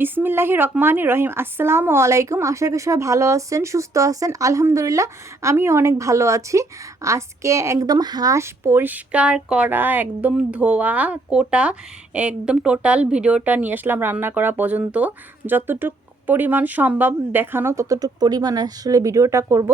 বিসমিল্লাহি রহমান রহিম। আসসালামু আলাইকুম। আশা করি সবাই ভালো আছেন, সুস্থ আছেন। আলহামদুলিল্লাহ আমি অনেক ভালো আছি। আজকে একদম হাঁস পরিষ্কার করা, একদম ধোয়া, কোটা, একদম টোটাল ভিডিওটা নিয়ে আসলাম রান্না করা পর্যন্ত। যতটুক পরিমাণ সম্ভব দেখানো, ততটুক পরিমাণ আসলে ভিডিওটা করব।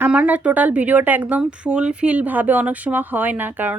আমার না টোটাল ভিডিওটা একদম ফুলফিলভাবে অনেক সময় হয় না। কারণ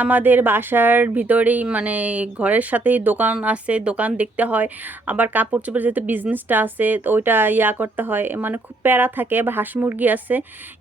আমাদের বাসার ভিতরেই মানে ঘরের সাথেই দোকান আছে, দোকান দেখতে হয়। আবার কাপড় চোপড় যেহেতু বিজনেসটা আছে, তো ওইটা ইয়া করতে হয়। মানে খুব প্যারা থাকে, আবার হাঁস মুরগি আছে।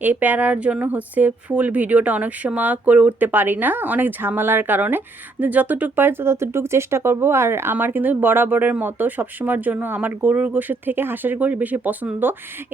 এই প্যারার জন্য হচ্ছে ফুল ভিডিওটা অনেক সময় করে উঠতে পারি না, অনেক ঝামেলার কারণে। যতটুকু পারি ততটুকু চেষ্টা করব। আর আমার কিন্তু বরাবরের মতো সবসময়ের জন্য আমার গরুর গোশের থেকে হাঁসের গোশ বেশি পছন্দ।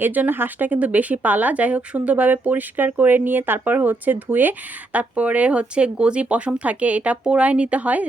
এর জন্য হাঁসটা কিন্তু বেশি পালা। যাই হোক সুন্দরভাবে পরিষ্কার করে নিয়ে তারপর হচ্ছে ধুয়ে তারপরে হচ্ছে গজি পশম থাকে এটা পোড়ায় নিতে হয়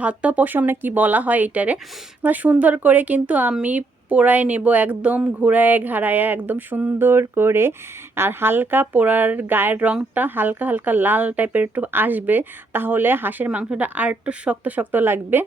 ভাত পশম না কি বলা হয় এটারে। সুন্দর করে কিন্তু আমি পোড়ায় নেব একদম ঘুরায় ঘাড়ায় একদম সুন্দর করে। আর হালকা পোড়ার গায়ের রঙটা হালকা হালকা লাল টাইপের একটু আসবে, তাহলে হাঁসের মাংসটা আর একটু শক্ত শক্ত লাগবে।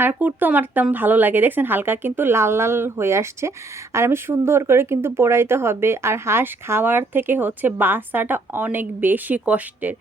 আর কুর্তো আমার একদম ভালো লাগে। দেখছেন হালকা কিন্তু লাল লাল হয়ে আসছে। আর আমি সুন্দর করে কিন্তু পোড়াইতে হবে। আর হাঁস খাওয়ার থেকে হচ্ছে বাসাটা অনেক বেশি কষ্টের।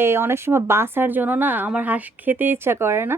এই অনেক সময় বাসার জন্য না আমার হাঁস খেতে ইচ্ছা করে না।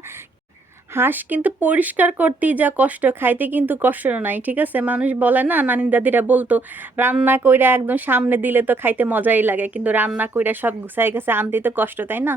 হাঁস কিন্তু পরিষ্কার করতেই যা কষ্ট, খাইতে কিন্তু কষ্ট নাই, ঠিক আছে? মানুষ বলে, না নানি দাদিরা বলতো, রান্না কইরা একদম সামনে দিলে তো খাইতে মজাই লাগে, কিন্তু রান্না কইরা সব গুছাই গেছে আনতেই তো কষ্ট, তাই না?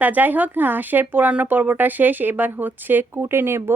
তা যাই হোক, হাঁসের পুরানো পর্বটা শেষ, এবার হচ্ছে কুটে নেব।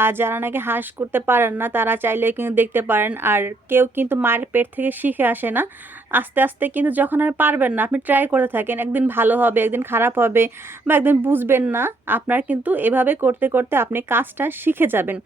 আর যারা নাকি হাঁস করতে পারেন না, তারা চাইলে কিন্তু দেখতে পারেন। আর কেউ কিন্তু মায়ের পেট থেকে শিখে আসে না। আস্তে আস্তে কিন্তু যখন আর পারবেন না, আপনি ট্রাই করতে থাকেন, একদিন ভালো হবে, একদিন খারাপ হবে বা একদিন বুঝবেন না, আপনার কিন্তু এভাবে করতে করতে আপনি কাজটা শিখে যাবেন।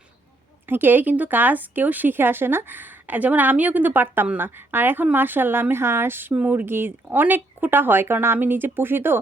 কেউ কিন্তু কাজ কেউ শিখে আসে না। যেমন আমিও কিন্তু পারতাম না। আর এখন মার্শাল্লাহ আমি হাঁস, মুরগি অনেক খুঁটা হয়, কারণ আমি নিজে পুষি তো।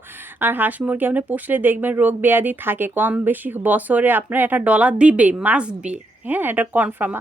আর হাঁস মুরগি আপনি পুষলে দেখবেন রোগ ব্যাধি থাকে, কম বেশি বছরে আপনার একটা ডলার দিবে মাস বিয়ে হ্যাঁ এটা কনফার্ম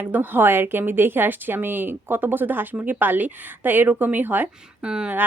একদম হয় আর কি আমি দেখে আসছি, আমি কত বছর ধরে হাঁস মুরগি পালি, তা এরকমই হয়।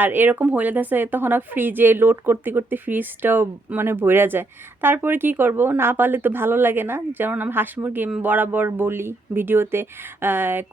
আর এরকম হইলে দেখে তখন আর ফ্রিজে লোড করতে করতে ফ্রিজটাও মানে ভরে যায়। তারপরে কি করব, না পারলে তো ভালো লাগে না। যেমন আমি হাঁস মুরগি বরাবর বলি ভিডিওতে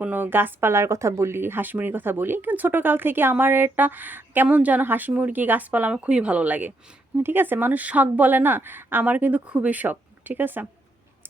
কোনো গাছপালার কথা বলি, হাঁস মুরগির কথা বলি। কিন্তু ছোটোকাল থেকে আমার একটা কেমন যেন হাঁস মুরগি গাছপালা আমার খুবই ভালো লাগে। ঠিক আছে? মানুষ শখ বলে না, আমার কিন্তু খুবই শখ। ঠিক আছে?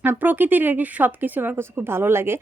প্রকৃতির আর কি সব কিছু আমার কাছে খুব ভালো লাগে।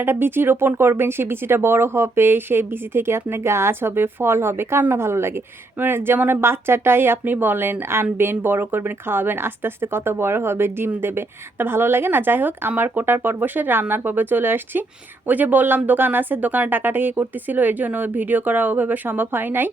একটা বিচি রোপণ করবেন, সেই বিচিটা বড় হবে, সেই বিচি থেকে আপনার গাছ হবে, ফল হবে, কার না ভালো লাগে? মানে যেমন বাচ্চাটাই আপনি বলেন, আনবেন, বড় করবেন, খাওয়াবেন, আস্তে আস্তে কত বড় হবে, ডিম দেবে, তা ভালো লাগে না? যাই হোক, আমার কোটার পর্ব সে রান্নার পর্বে চলে আসছি। ওই যে বললাম, দোকান আছে, দোকানে টাকাটাকি করতেছিল, এর জন্য ভিডিও করা ওভাবে সম্ভব হয় নাই।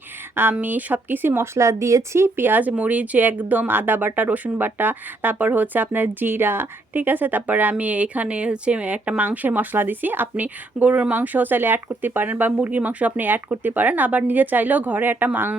আমি সব কিছু মশলা দিয়েছি, পেঁয়াজ, মরিচ, একদম আদা বাটা, রসুন বাটা, তারপর হচ্ছে আপনার জিরা, ঠিক আছে তারপরে আমি এখানে হচ্ছে একটা মাংসের মশলা দিছি। আপনি গরুর মাংস চাইলে অ্যাড করতে পারেন বা মুরগির মাংস আপনি অ্যাড করতে পারেন। আবার নিজে চাইলেও ঘরে একটা মাং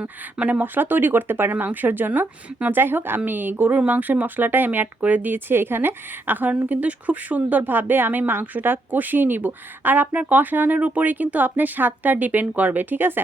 মানে মশলা তৈরি করতে পারেন মাংসের জন্য। যাই হোক, আমি গরুর মাংসের মশলাটাই আমি অ্যাড করে দিয়েছি এখানে। এখন কিন্তু খুব সুন্দরভাবে আমি মাংসটা কষিয়ে নিব। আর আপনার কষানোর উপরে কিন্তু আপনার স্বাদটা ডিপেন্ড করবে, ঠিক আছে?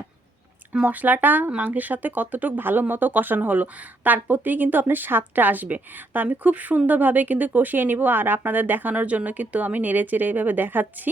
মশলাটা মাংসের সাথে কতটুকু ভালো মতো কষানো হলো, তার প্রতি কিন্তু আপনার স্বাদটা আসবে। তো আমি খুব সুন্দরভাবে কিন্তু কষিয়ে নিব আর আপনাদের দেখানোর জন্য কিন্তু আমি নেড়ে চেড়ে এইভাবে দেখাচ্ছি।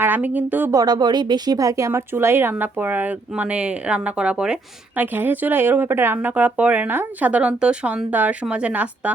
আর আমি কিন্তু বরাবরই বেশিরভাগই আমার চুলাই রান্না পড়া মানে রান্না করা পড়ে আর গ্যাসের চুলাই এর ব্যাপারটা রান্না করা পড়ে না, সাধারণত সন্ধ্যার সময় যে নাস্তা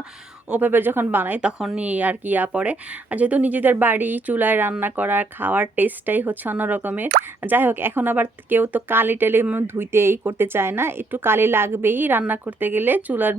ওভাবে যখন বানাই তখনই আর কি ইয়া পড়ে। আর যেহেতু নিজেদের বাড়ি, চুলায় রান্না করা, খাওয়ার টেস্টটাই হচ্ছে অন্য রকমের। যাই হোক, এখন আবার কেউ তো কালি টালি ধুইতে এই করতে চায় না। একটু কালি লাগবেই রান্না করতে গেলে, চুলার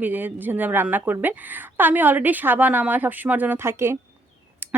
রান্না করবেন। তো আমি অলরেডি সাবান আমার সবসময়ের জন্য থাকে।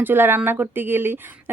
চুলা রান্না করতে গেলে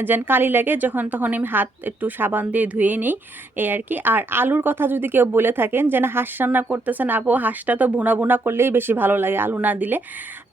যেন কালি লাগে, যখন তখন আমি হাত একটু সাবান দিয়ে ধুয়ে নিই, এই আর কি। আর আলুর কথা যদি কেউ বলে থাকেন, যেন হাঁস রান্না করতেছেন, আপু, হাঁসটা তো ভুনা ভুনা করলেই বেশি ভালো লাগে আলু না দিলে।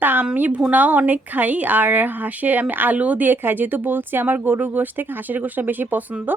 তা আমি ভুনাও অনেক খাই, আর হাঁসে আমি আলুও দিয়ে খাই। যেহেতু বলছি আমার গরুর গোশ থেকে হাঁসের গোশটা বেশি পছন্দ,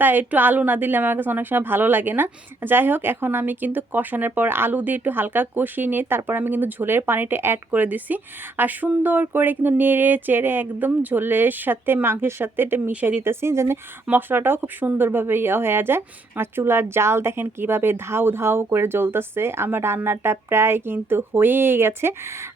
তাই একটু আলু না দিলে আমার কাছে অনেক সময় ভালো লাগে না। যাই হোক, এখন আমি কিন্তু কষানোর পর আলু দিয়ে একটু হালকা কষিয়ে নিয়ে তারপর আমি কিন্তু ঝোলের পানিটা অ্যাড করে দিছি। আর সুন্দর করে কিন্তু নেড়ে চেড়ে একদম ঝোলের সাথে, মাংসের সাথে এটা মিশিয়ে দিতেছি যেন মশলাটাও খুব সুন্দরভাবে ইয়া হয়ে যায়। আর চুলার জাল দেখেন কীভাবে ধাউ ধাউ করে জ্বলতেছে। আমার রান্নাটা প্রায় কিন্তু হয়েই গেছে।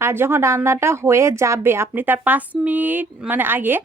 আর যখন রান্নাটা হয়ে যাবে, আপনি তার পাঁচ মিনিট মানে আগে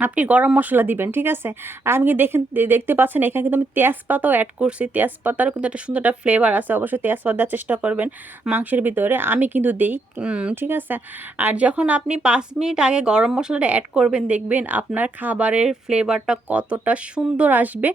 আপনি গরম মশলা দিবেন, ঠিক আছে? আর আমি দেখেন দেখতে পাচ্ছেন, এখানে কিন্তু আমি তেজপাতাও অ্যাড করছি, তেজপাতারও কিন্তু একটা সুন্দর একটা ফ্লেভার আছে, অবশ্যই তেজপাতা দেওয়ার চেষ্টা করবেন মাংসের ভিতরে, আমি কিন্তু দিই ঠিক আছে? আর যখন আপনি পাঁচ মিনিট আগে গরম মশলাটা অ্যাড করবেন, দেখবেন আপনার খাবারের ফ্লেভারটা কতটা সুন্দর আসবে,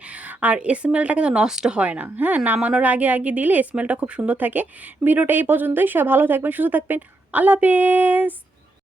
আর স্মেলটা কিন্তু নষ্ট হয় না হ্যাঁ? নামানোর আগে আগে দিলে স্মেলটা খুব সুন্দর থাকে। ভিডিওটা এই পর্যন্তই সব ভালো থাকবেন, সুস্থ থাকবেন। আল্লাহ হাফেজ